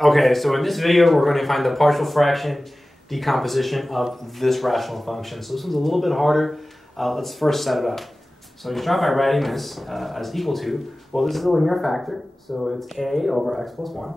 Okay, so in this video, we're going to find the partial fraction decomposition of this rational function. So this one's a little bit harder. Uh, let's first set it up. So you start by writing this uh, as equal to, well, this is a linear factor, so it's a over x plus 1.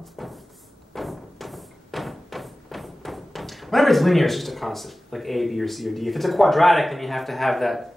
Whenever it's linear, it's just a constant, like a, b, or c, or d. If it's a quadratic, then you have to have that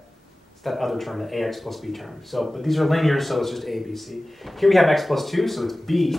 that other term, the ax plus b term. So, but these are linear, so it's just a, b, c. Here we have x plus 2, so it's b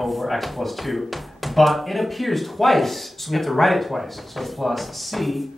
over x plus 2. But it appears twice, so we have to write it twice. So plus c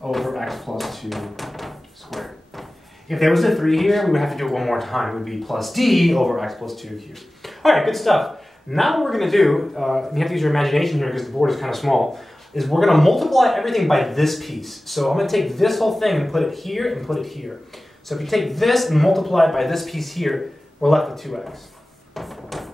over x plus 2 squared. If there was a 3 here, we would have to do it one more time. It would be plus d over x plus 2 cubed. All right, good stuff. Now what we're going to do, uh, you have to use your imagination here because the board is kind of small, is we're going to multiply everything by this piece. So I'm going to take this whole thing and put it here and put it here. So if you take this and multiply it by this piece here, we're left with 2x.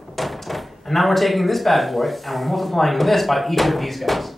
Now we're taking this bad boy and we're multiplying this by each of these guys.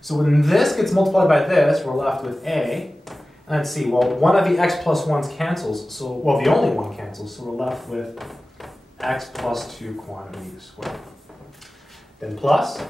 So when this gets multiplied by this, we're left with a. And let's see, well, one of the x plus 1s cancels, so, well, the only one cancels, so we're left with x plus 2 quantity squared. Then plus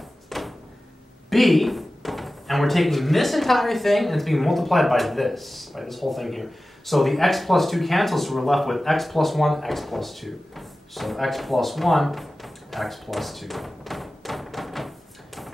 b, and we're taking this entire thing and it's being multiplied by this, by this whole thing here. So the x plus 2 cancels, so we're left with x plus 1, x plus 2. So x plus 1 x plus 2.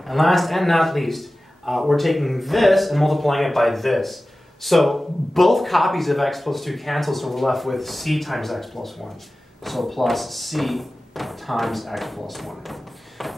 And last and not least, uh, we're taking this and multiplying it by this. So both copies of x plus 2 cancel, so we're left with c times x plus 1. So plus c times x plus 1.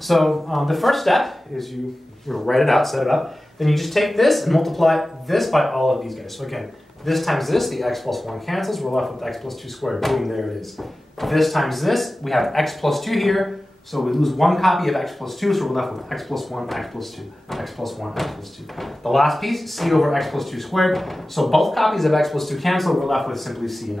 So um, the first step is you, you write it out, set it up. Then you just take this and multiply this by all of these guys. So again, this times this, the x plus 1 cancels. We're left with x plus 2 squared. Boom, there it is. This times this, we have x plus 2 here. So we lose one copy of x plus 2, so we're left with x plus 1, x plus 2, x plus 1, x plus 2. The last piece, c over x plus 2 squared. So both copies of x plus 2 cancel, we're left with simply c and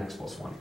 x plus 1.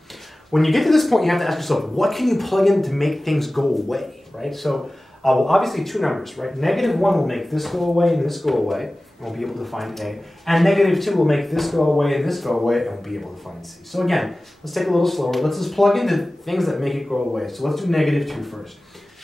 When you get to this point, you have to ask yourself, what can you plug in to make things go away, right? So, uh, well, obviously two numbers, right? Negative 1 will make this go away and this go away, and we'll be able to find a. And negative 2 will make this go away and this go away, and we'll be able to find c. So again, let's take a little slower. Let's just plug into things that make it go away. So let's do negative 2 first.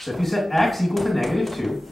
So if you set x equal to negative 2,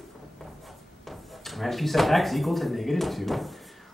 right, if you set x equal to negative 2,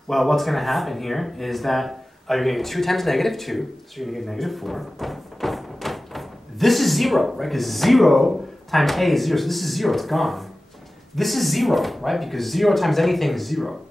well, what's going to happen here is that uh, you're going to get 2 times negative 2, so you're going to get negative 4. This is 0, right, because 0 times a is 0, so this is 0, it's gone. This is 0, right, because 0 times anything is 0.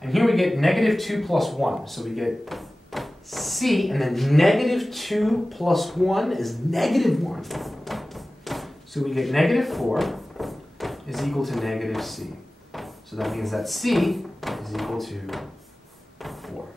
And here we get negative 2 plus 1, so we get c, and then negative 2 plus 1 is negative 1. So we get negative 4 is equal to negative c. So that means that c is equal to 4.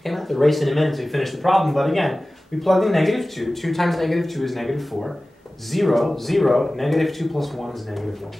Okay, I have to erase in a minute to finish the problem, but again, we plug in negative 2. 2 times negative 2 is negative 4. 0, 0, negative 2 plus 1 is negative 1. So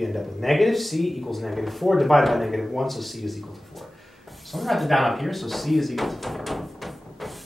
you end up with negative c equals negative 4 divided by negative 1, so c is equal to 4. So I'm going to write it down up here, so c is equal to 4.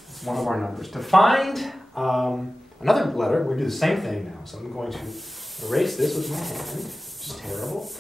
It's one of our numbers. To find um, another letter, we're going to do the same thing now. So I'm going to erase this with my hand, which is terrible.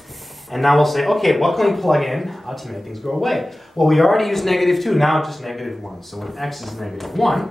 And now we'll say, okay, what can we plug in uh, to make things go away? Well, we already used negative 2, now just negative 1. So when x is negative 1,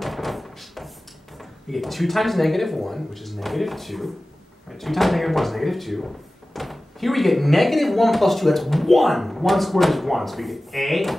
we get 2 times negative 1, which is negative 2. Right, 2 times negative 1 is negative 2. Here we get negative 1 plus 2, that's 1. 1 squared is 1. So we get a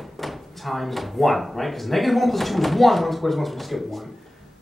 times 1, right? Because negative 1 plus 2 is 1, 1 squared is 1, so we just get 1.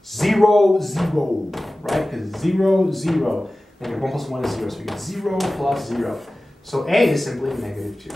0, 0, right? Because 0, 0. Negative 1 plus 1 is 0, so we get 0 plus 0. So a is simply negative 2.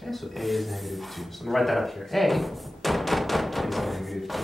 Okay, so a is negative 2. So I'm to write that up here. A is negative 2.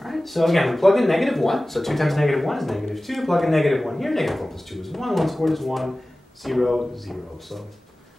All right, so again, we plug in negative 1. So 2 times negative 1 is negative 2. Plug in negative 1 here. Negative 1 plus 2 is 1. 1 squared is 1. 0, 0. So, all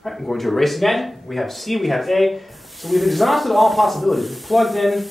right, I'm going to erase again. We have C, we have A. So we've exhausted all possibilities. We've plugged in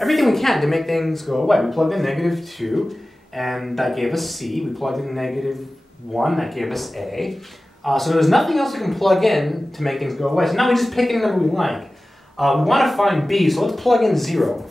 everything we can to make things go away. We plugged in negative 2, and that gave us C. We plugged in negative 1, that gave us A. Uh, so there's nothing else we can plug in to make things go away. So now we just pick any number we like. Uh, we want to find B, so let's plug in 0.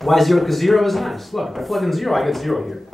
Why 0? Because 0 is nice. Look, if I plug in 0, I get 0 here.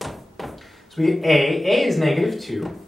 So we get A. A is negative 2.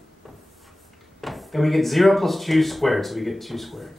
Then we get 0 plus 2 squared, so we get 2 squared.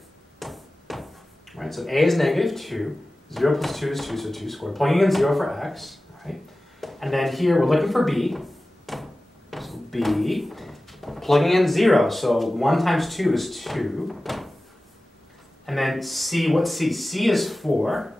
Right, so A is negative 2. 0 plus 2 is 2, so 2 squared. Plugging in 0 for x, right? And then here we're looking for b. So b. Plugging in 0, so 1 times 2 is 2. And then C, what's C? C is 4.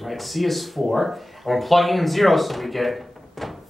Right, C is 4. And we're plugging in 0, so we get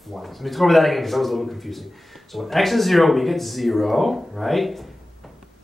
1. So let me go over that again because that was a little confusing. So when x is 0, we get 0, right?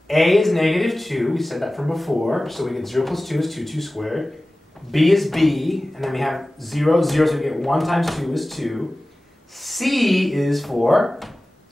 A is negative 2, we said that from before, so we get 0 plus 2 is 2, 2 squared. B is B, and then we have 0, 0, so we get 1 times 2 is 2. C is 4,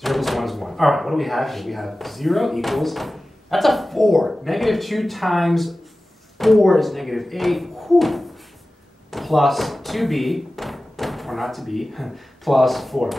0 plus 1 is 1. All right, what do we have here? We have 0 equals, that's a 4. Negative 2 times 4 is negative 8, whew, plus 2b, or not to be, plus 4.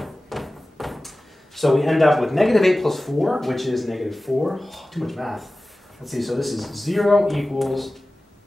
So we end up with negative 8 plus 4, which is negative 4. Oh, too much math. Let's see, so this is 0 equals,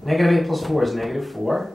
negative 8 plus 4 is negative 4.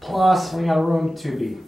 Plus, we got room 2b.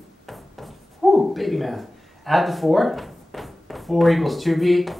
Whoo, baby math. Add the 4. 4 equals 2b.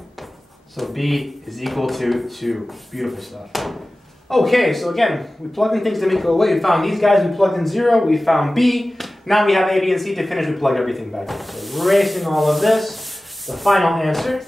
So b is equal to 2. Beautiful stuff. Okay, so again, we plugged in things to make it go away. We found these guys, we plugged in 0, we found b. Now we have A, B, and C to finish, we plug everything back in. So erasing all of this, the final answer,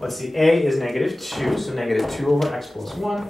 let's see, A is negative 2, so negative 2 over x plus 1.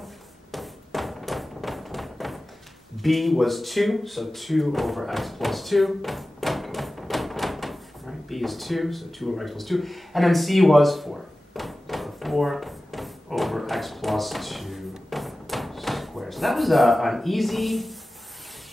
B was 2, so 2 over x plus 2. Right, B is 2, so 2 over x plus 2. And then C was 4. So 4 over x plus 2 squared. So that was a, an easy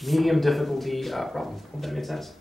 medium difficulty uh, problem. Hope that made sense.